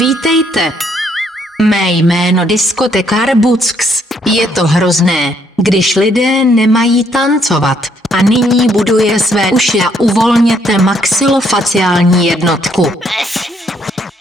Vítejte. Mé jméno Diskotekar Bucks. Je to hrozné, když lidé nemají tancovat. A nyní buduje své uši a uvolněte maxilofaciální jednotku.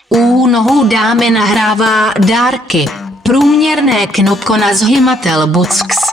U nohou dámy nahrává dárky. Průměrné knopko na zhymatel Bucks.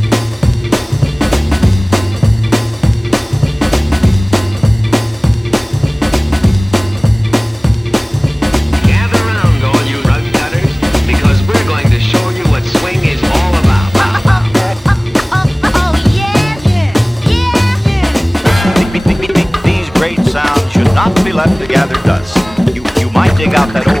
left to gather dust. You, you might dig out that old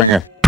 Springer.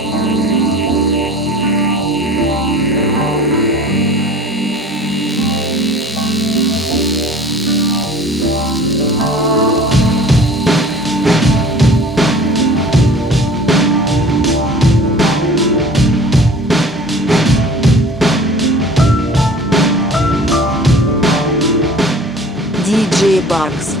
Bugs.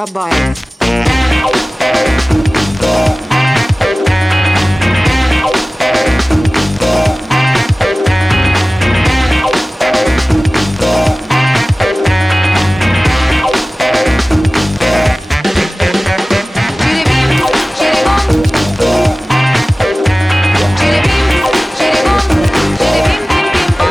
Диджей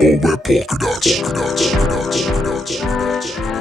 over polka dots. Polka dots. Polka dots. Polka dots. Polka dots.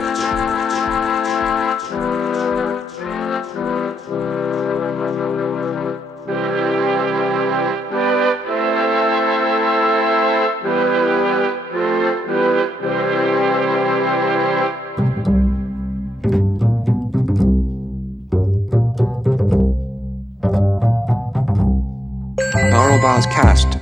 Polka dots. Cast.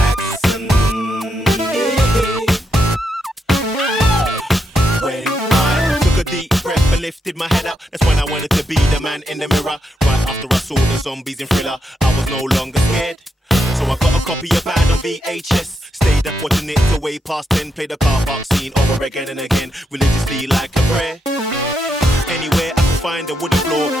man in the mirror. Right after I saw the zombies in Thriller, I was no longer scared. So I got a copy of Bad on VHS. Stayed up watching it till way past 10. Played the car park scene over again and again, religiously like a prayer. Anywhere I could find a wooden floor.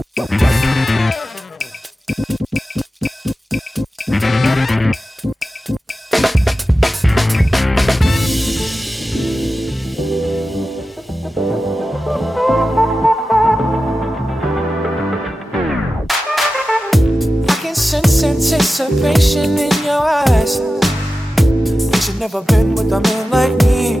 never been with a man like me.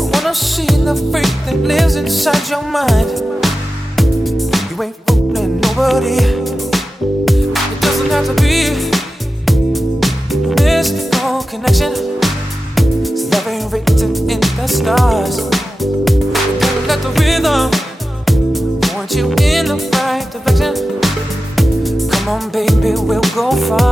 I wanna see the freak that lives inside your mind.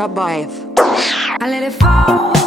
Карабаев. I let it fall.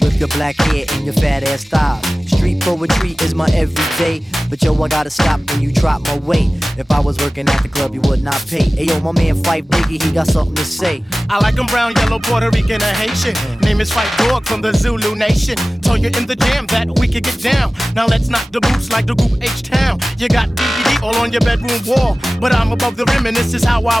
Your black hair and your fat ass thighs. Street poetry is my everyday. But yo, I gotta stop when you drop my weight. If I was working at the club, you would not pay. Hey yo, my man Fight Biggie, he got something to say. I like 'em brown, yellow, Puerto Rican, and Haitian. Name is Fight Dog from the Zulu Nation. Told you in the jam that we could get down. Now let's knock the boots like the group H Town. You got DVD all on your bedroom wall. But I'm above the rim and this is how I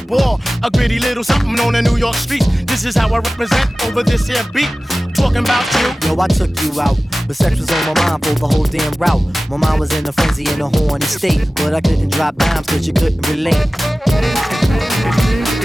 ball. A gritty little something on the New York streets. This is how I represent over this here beat. Talking about you. Yo, I took you out, but sex was on my mind for the whole damn route. My mind was in a frenzy in a horny state, but I couldn't drop dimes cause you couldn't relate. You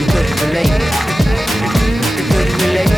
couldn't relate. You couldn't relate.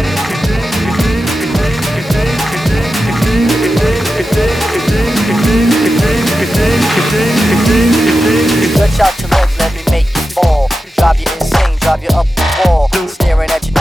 Stretch out your legs, let me make you fall. Drive you insane, drive you up the wall. Staring at your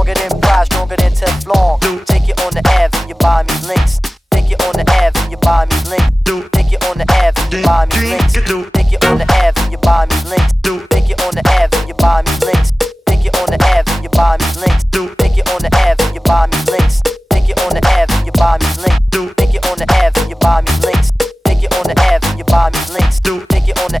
Stronger than pride, stronger than Teflon. Take you on the Ave and you buy me links. Take you on the Ave and you buy me links. Take you on the Ave and you buy me links. Take you on the Ave and you buy me links. Take you on the Ave and you buy me links. Take you on the Ave and you buy me links. Take you on the Ave and you buy me links. Take you on the Ave and you buy me links. Take you on the Ave and you buy me links. Take you on the Ave and you buy me links. Take you on the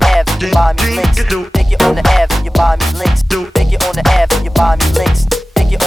Ave and you buy me links. Take you on the Ave and you buy me links. Take you on the Ave and you buy me links.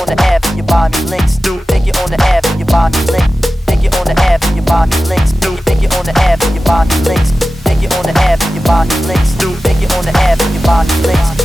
On the Ave and you buy me links. Take you on the Ave and you buy me links. Take you on the Ave and you buy me links. Take you on the Ave and you buy me links. Take you on the Ave and you buy me links. Take you on the Ave and you buy me links.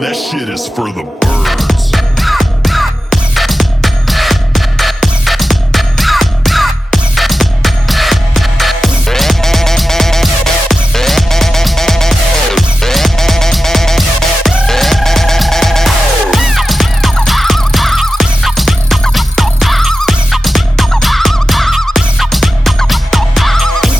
that shit is for the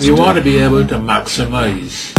you want to be able to maximize.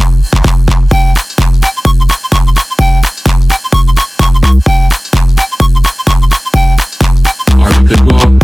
You.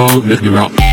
Oh, look around.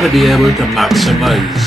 want to be able to maximize.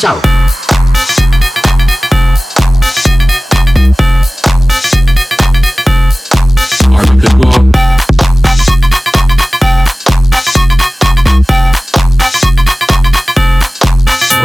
Ciao.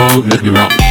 Oh, let me rock.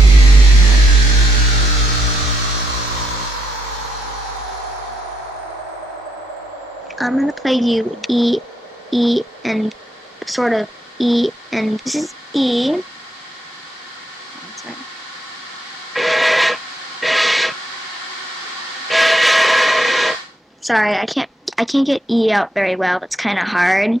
Sorry, I can't I can't get E out very well. That's kind of hard.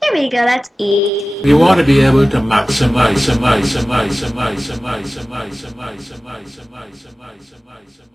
There we go. That's E. You want to be able to maximize, maximize, maximize, maximize, maximize, maximize, maximize, maximize, maximize.